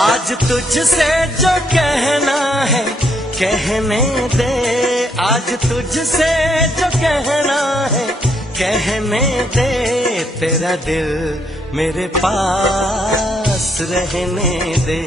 आज तुझसे जो कहना है, कहने दे। आज तुझसे जो कहना है, कहने दे। तेरा दिल मेरे पास रहने दे।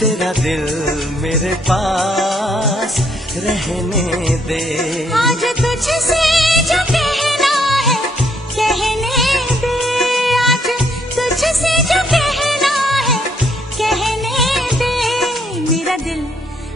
तेरा दिल मेरे पास रहने दे। आज तुझसे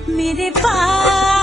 मेरे पास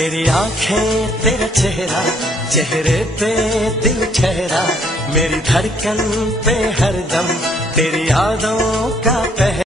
मेरी आँखें तेरा चेहरा चेहरे पे दिल ठहरा मेरी धड़कन पे पहरा